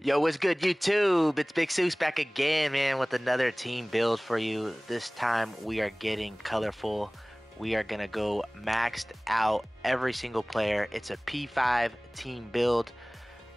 Yo, what's good, YouTube? It's Big Sousa back again, man, with another team build for you. This time we are getting colorful. We are going to go maxed out every single player. It's a P5 team build.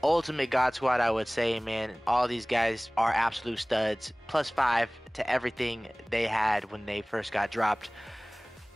Ultimate God Squad, I would say, man. All these guys are absolute studs. Plus five to everything they had when they first got dropped.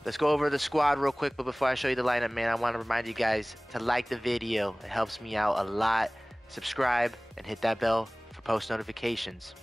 Let's go over the squad real quick, but before I show you the lineup, man, I want to remind you guys to like the video. It helps me out a lot subscribe, and hit that bell for post notifications.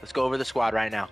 Let's go over the squad right now.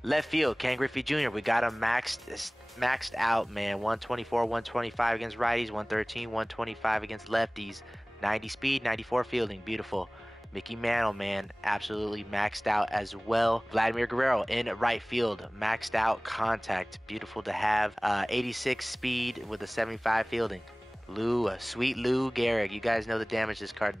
Left field, Ken Griffey Jr. We got him maxed maxed out, man. 124, 125 against righties, 113, 125 against lefties. 90 speed, 94 fielding. Beautiful. Mickey Mantle, man, absolutely maxed out as well. Vladimir Guerrero in right field, maxed out contact. Beautiful to have. Uh, 86 speed with a 75 fielding. Lou, uh, sweet Lou Gehrig. You guys know the damage this card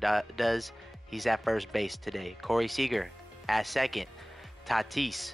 do does. He's at first base today. Corey Seager at second. Tatis,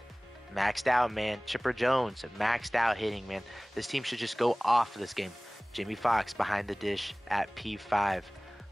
maxed out, man. Chipper Jones, maxed out hitting, man. This team should just go off this game. Jimmie Foxx behind the dish at P5.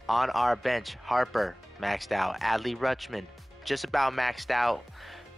On our bench, Harper, maxed out. Adley Rutschman, just about maxed out.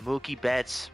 Mookie Betts,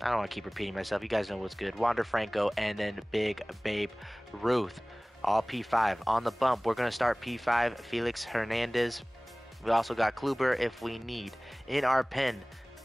I don't want to keep repeating myself. You guys know what's good. Wander Franco, and then Big Babe Ruth all P5. On the bump, we're going to start P5, Felix Hernandez. We also got Kluber if we need. In our pen,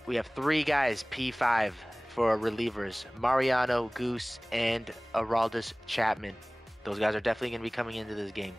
we have three guys P5 for relievers. Mariano, Goose, and Aroldis Chapman. Those guys are definitely going to be coming into this game.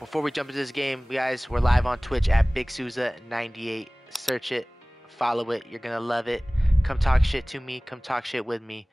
Before we jump into this game, guys, we're live on Twitch at Big Sousa98. Search it, follow it. You're going to love it. Come talk shit to me. Come talk shit with me.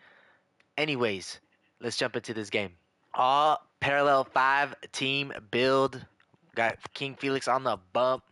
Anyways, let's jump into this game. All parallel five team build. Got King Felix on the bump.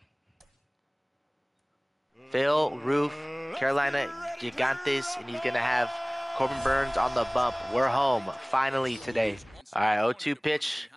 Phil Roof, Carolina Gigantes, and he's gonna have Corbin Burnes on the bump. We're home finally today. All right, 0-2 pitch.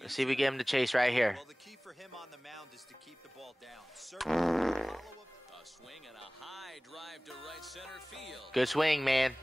Let's see if we get him to chase right here. Good swing, man.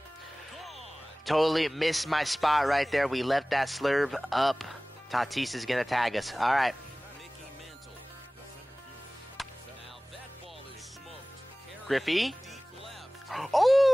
Totally missed my spot right there. We left that slurve up. Tatis is going to tag us. All right. Griffey. Oh!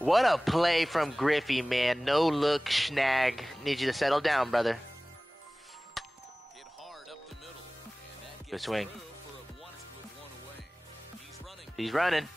What a play from Griffey, man. No look, snag. Need you to settle down, brother. Good swing. He's running.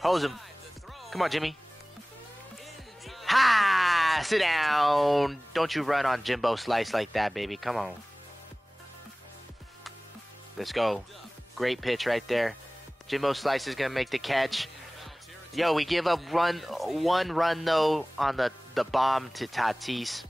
Hose him. Come on, Jimmy. Ha! Sit down. Don't you run on Jimbo Slice like that, baby. Come on. Let's go. Great pitch right there. Jimbo Slice is going to make the catch. Yo, we give up run one run, though, on the, the bomb to Tatis.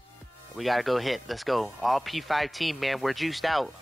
We got to go hit. Let's go. All P5 team, man. We're juiced out.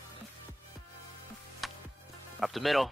Up the middle.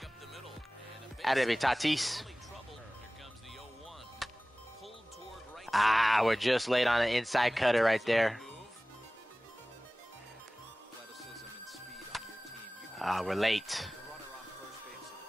Out of it, Tatis. Ah, we're just late on an inside cutter right there. Ah, we're late.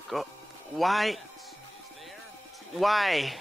Go. Why? Why?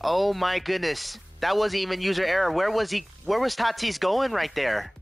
Oh my goodness. That wasn't even user error. Where was he? Where was Tatis going right there?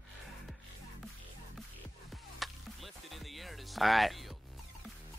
All right.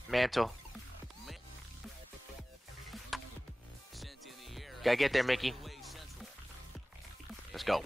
Mantle. Gotta get there, Mickey. Let's go.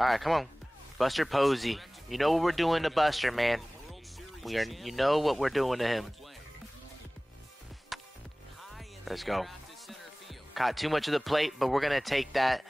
Alright, come on. Buster Posey. You know what we're doing to Buster, man. We are you know what we're doing to him. Let's go. Caught too much of the plate, but we're gonna take that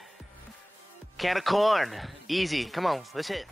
can of corn. Easy. Come on, let's hit.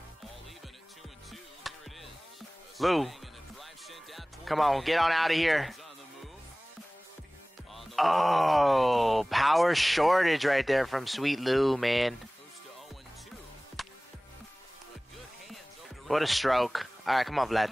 Lou. Come on, get on out of here. Oh, power shortage right there from Sweet Lou, man. What a stroke. All right, come on, Vlad.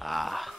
Ah,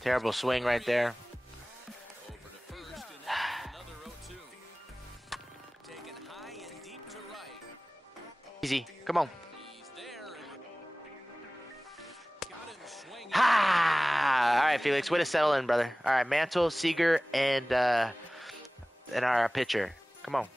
terrible swing right there. Easy. Come on. Ha! All right, Felix, way to settle in, brother. All right, Mantle, Seager, and uh, than our pitcher. Come on.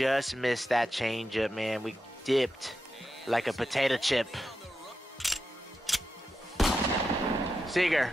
Just missed that changeup, man. We dipped like a potato chip. Seager.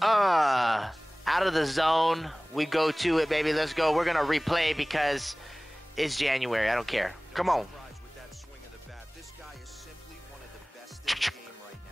Uh, out of the zone. We go to it, baby. Let's go. We're going to replay because it's January. I don't care. Come on.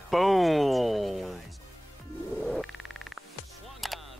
Boom.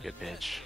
Good pitch.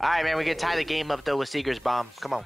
All right, man. We can tie the game up, though, with Seager's bomb. Come on.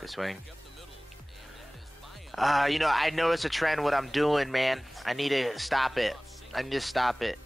Good swing. Uh, you know, I noticed a trend what I'm doing, man. I need to stop it. I need to stop it.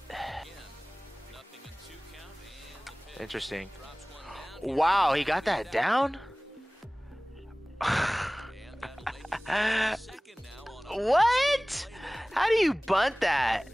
Interesting. Wow, he got that down? what? How do you bunt that?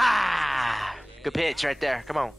Ah! Good pitch right there. Come on.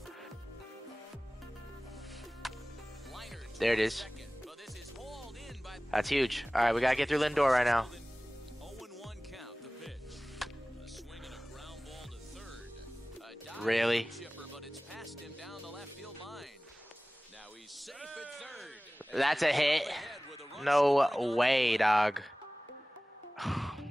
There it is. That's huge. All right, we gotta get through Lindor right now. 0-1 count, the pitch. A swing and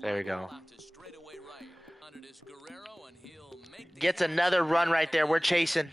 There we go. Out to straightaway right. Under this Guerrero, and he'll make the Gets another run right there. We're chasing.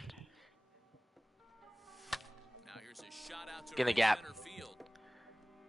Now here's a shot out to Get in the gap.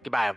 Goodbye him.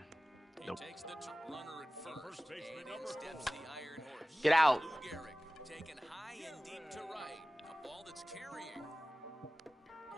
Nope. takes the t- runner at first, and in steps the iron horse. Get out. Lou Gehrig taken high and deep to right. A ball that's carrying.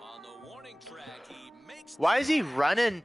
On the warning track, he makes the Why is he running?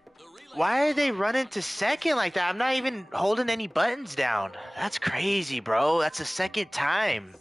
Why are they running to second like that? I'm not even holding any buttons down. That's crazy, bro. That's the second time.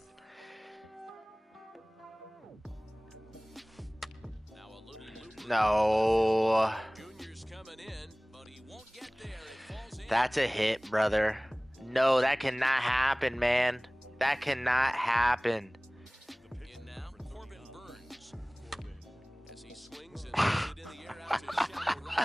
No. That's a hit, brother. No, that cannot happen, man. That cannot happen.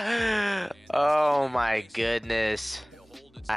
of oh my goodness. as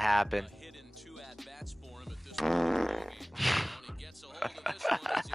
it's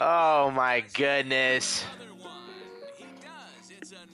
oh my goodness.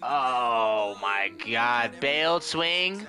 Oh my god. Bailed swing,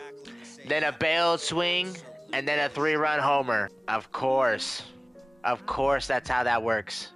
then a bailed swing, and then a three run homer. Of course. Of course, that's how that works.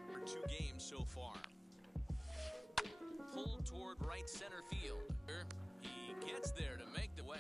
Gets there to make the way.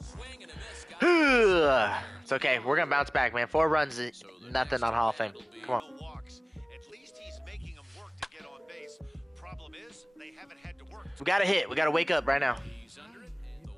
Swing and a miss. Got it's okay. We're going to bounce back, man. Four runs is nothing on Hall of Fame. Come on. Walks. At least he's making them work to get on base. Problem is, they haven't had to work. We got to hit. We got to wake up right now. He's under it, and the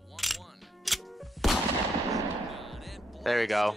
1-1. Done and There we go.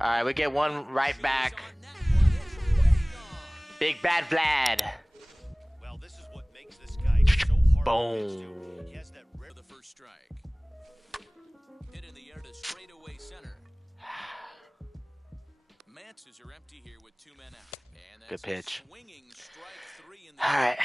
All right, we get one right back. On that one, it's way gone. Big bad Vlad. Well, Good pitch. A swinging strike three in the All right.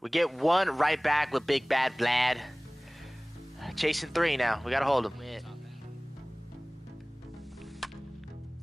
We get one right back with Big Bad Vlad. Chasing three now. We got to hold him.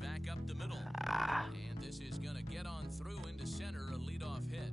back up the middle. Ah. And this is going to get on through into center, a leadoff hit.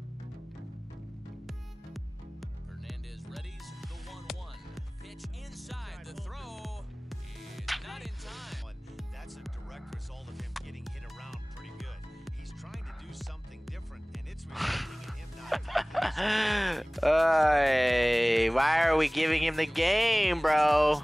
Hey, why are we giving him the game, bro?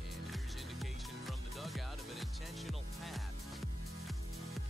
And here's indication from the dugout of an intentional path.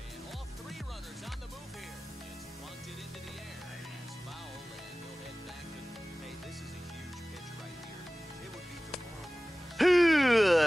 And all three runners on the move here. It's bunted into the air. That's foul, and he'll head back to Hey, this is a huge pitch right here. It would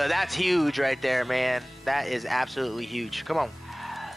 be. That's huge right there, man. That is absolutely huge. Come on.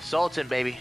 Sultan, baby.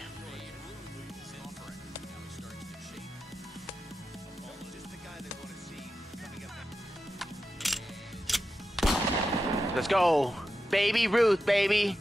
Let's go. Baby Ruth, baby.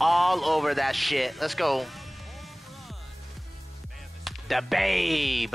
all over that shit. Let's go. The babe.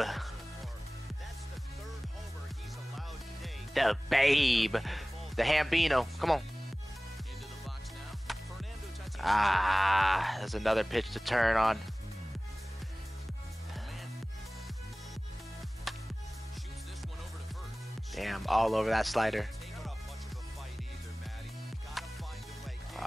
The babe. The Hambino. Come on. Ah, there's another pitch to turn on. Damn, all over that slider.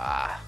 At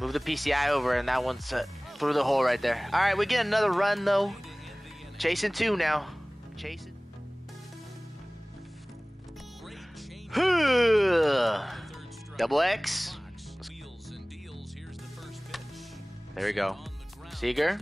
Move the PCI over, and that one's uh, through the hole right there. All right, we get another run though. Chasing two now. Chasing. Double X. There we go. Seager.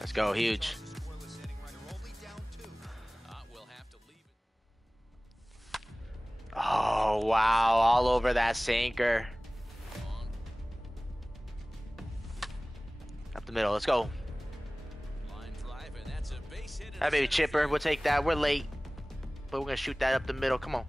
Let's go, first wow, all over that sinker. Up the middle. Let's go. That baby chipper. We'll take that. We're late, but we're gonna shoot that up the middle. Come on.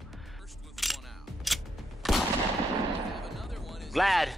Vlad.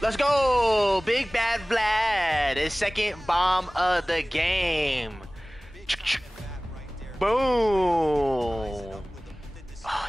Let's go! Big Bad Vlad, his second bomb of the game. Boom!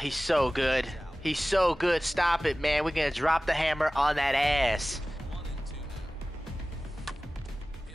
He's so good. He's so good. Stop it, man. We're gonna drop the hammer on that ass.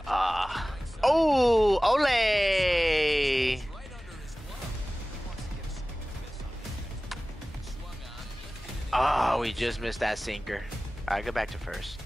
Ah. oh, Ole! To Oh, we just missed that sinker. All right, go back to first. To.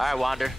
All right, Wander.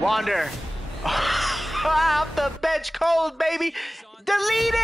Wander. Off the bench cold, baby. Deleted.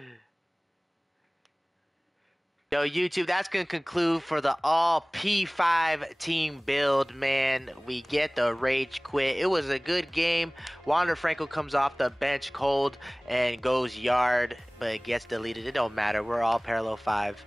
Yo, YouTube, that's going to conclude for the all P5 team build, man. We get the rage quit. It was a good game. Wander Franco comes off the bench cold and goes yard, but gets deleted. It don't matter. We're all parallel 5.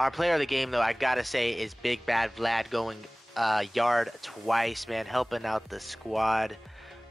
Our player of the game, though, I got to say, is Big Bad Vlad going uh, yard twice, man, helping out the squad.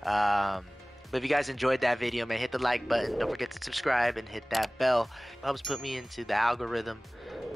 Um, but if you guys enjoyed that video, man, hit the like button. Don't forget to subscribe and hit that bell. It helps put me into the algorithm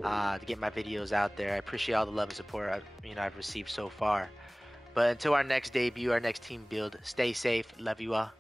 uh, to get my videos out there. I appreciate all the love and support I, you know I've received so far. But until our next debut, our next team build, stay safe. Love you all.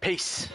Peace.